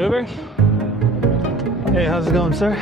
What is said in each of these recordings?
Uber? Hey, how's it going, sir?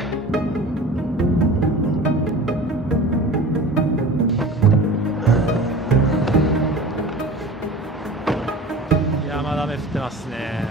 いやまだ雨降ってますね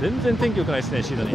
全然天気良くないですねシードに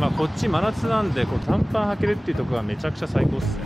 まあこっち真夏なんでこう短パン履けるっていうところがめちゃくちゃ最高っすね、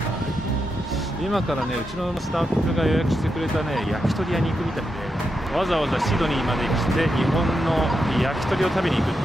はい、今からねうちのスタッフが予約してくれたね焼き鳥屋に行くみたいでわざわざシドニーまで来て日本の焼き鳥を食べに行くっていう。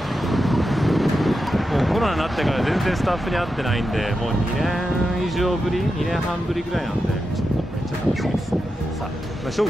もうコロナになってから全然スタッフに会ってないんでもう2年以上ぶり2年半ぶりぐらいなんでちょっとめっちゃ楽しみです。さあ行きましょう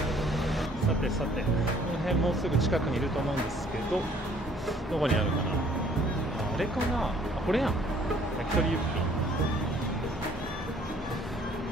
さてさてこの辺もうすぐ近くにいると思うんですけどどこにあるかな。あれかな。あこれやん。焼き鳥ユッピー。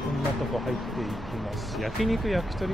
こんなとこ入っていきます。焼肉焼き鳥？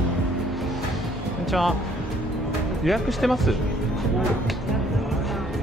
こんにちは。予約してます？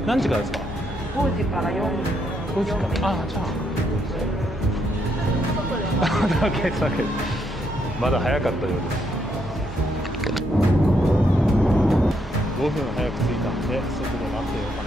何時からですか？5時から4 5時から。あじゃあ。まだ早かったようです。5分早く着いたんで外で待ってようかな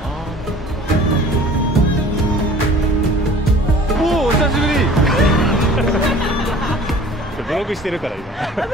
ログしてるから今。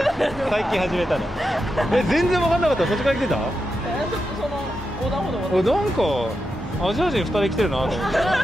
最近始めたの。え全然分かんなかった。そっちから来てた？えー、ちょっとその横断歩道おなんかアジア人2人来てるなと思って。そうだった。んだ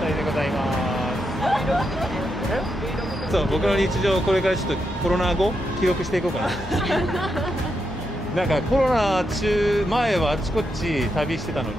2人でございます。そう僕の日常これからちょっとコロナ後記録していこうかな。なんかコロナ中前はあちこち旅してたのに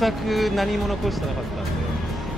全く何も残してなかったんで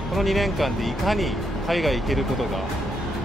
この2年間でいかに海外行けることが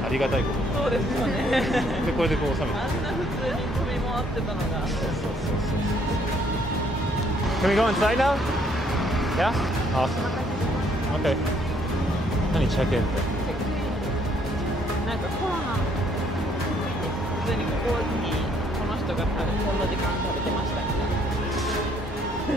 ありがたいこと。そうですよね。でこれでこう収めてあんな普通に飛び回ってたのが。Can we go inside now? Yeah? Awesome. Okay. 何チェックインって？なんかコロナ普通にここにこの人がこんな時間食べてましたみたい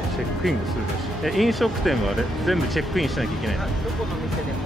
なチェックインするらしいえ飲食店はあれ？全部チェックインしなきゃいけないどこの店でも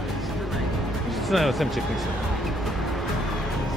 室内は全部チェックインする。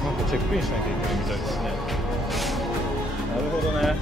なんかチェックインしなきゃいけないみたいですね。なるほどね。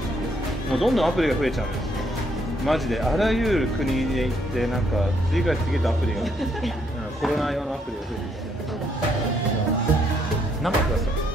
もうどんどんアプリが増えちゃう。んですマジであらゆる国で行ってなんか次から次へとアプリが うんコロナ用のアプリが増えてきて。生ください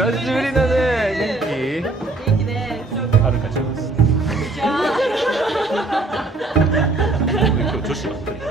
久しぶりだね。元元気です。気？はるかちゃんです今日女子ばっかりど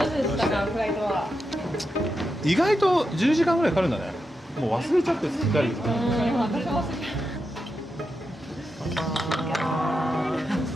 うでしたかフライトは？意外と10時間ぐらいかかるんだね。もう忘れちゃってすっかり。うん私も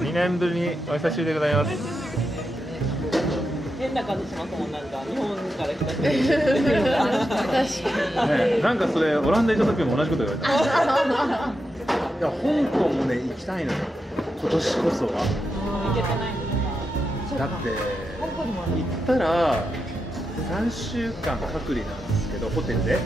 2年ぶりにお久しぶりでございます変な感じしますもんなんか日本から来た人。ね、なんかそれオランダ行った時も同じこと言われた。いや香港もね行きたいのよ。今年こそは。行けてないんですだって行ったら3週間隔離なんですけどホテルで。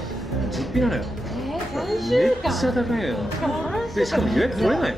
実費なのよ。えー、3め週間？っちゃ高いのよ。でしかも予約取れないの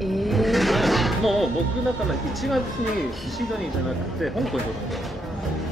えー、もう僕だから1月にシドニーじゃなくて香港行こうと思ったんで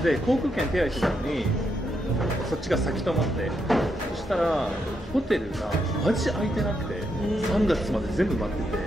すよ。で航空券手配してたのにそっちが先と思って。そしたらホテルがマジ空いてなくて3月まで全部埋まってて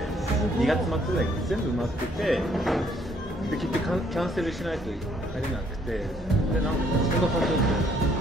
2月末ぐらいに全部埋まっててで結局キャンキャンセルしないと入れなくてでなんかそんな感じなん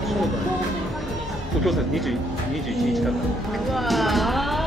ですよそうだ今日さ20 21日からうわ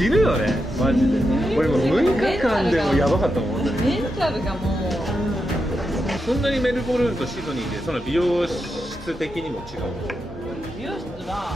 死ぬよね。マジで。俺もう6日間でもやばかったもん。本当にメンタルがもう。そんなにメルボルンとシドニーでその美容室的にも違う。美容室は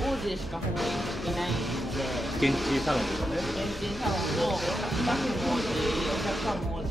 王子しかほぼいないんで現地サロンとかね現地サロンのスタッフも王子お客さんも王子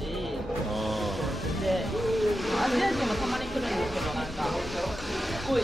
あでアジア人もたまに来るんですけどなんかすごい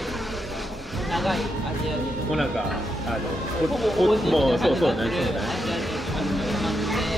長いアジア人あもうなんかあのほぼもうそうそうね感じになってるそうねアジア人とかになって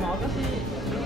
まあ私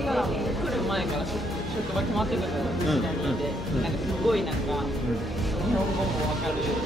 が来る前からしょっ職場決まってくるシドニーで、うん。なんかすごいなんかうん日本語もわかるしみ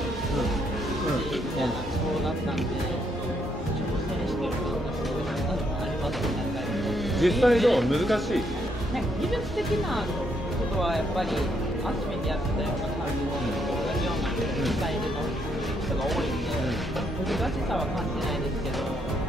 たいなそうだったんで挑戦してる感がすごいありますね。なんか実際どう？難しい。なんか技術的なことはやっぱりアスミンでやってたような感じの同じような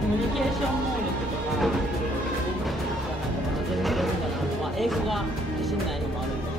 ミュニケーション能力とかなんか全然だなまあ英語が自信ないのもあるんです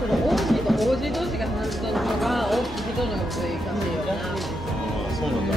その王子と王子同士が話すのが大きい人の難しいよな。ああそうなんだ。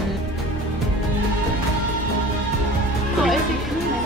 そう、え、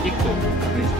一個。確認し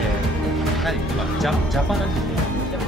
えー何？今ジャジャパナ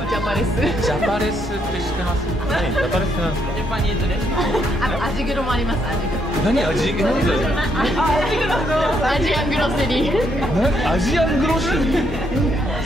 ジャパレス。ジャパレスって知ってます？何？ジャパレスって何ですか？ジャパニーズレストランあの、味黒もあります、味黒。何味何？それアジアングロセリー。アジアングロス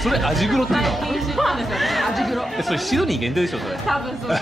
それ味黒って言うの？味黒。えそれシドニー限定でしょそれ。多分そうかも。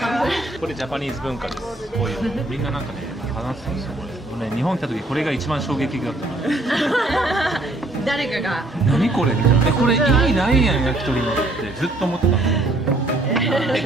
これジャパニーズ文化です。こういう。のみんななんかね話すんですよこれもうね日本来た時これが一番衝撃的だったの 誰かが。何これみたいな。えこれ意味ないやん焼き鳥のってずっと思ってた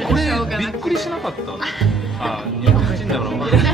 これびっくりしなかった？あ日本人だから分かんな。い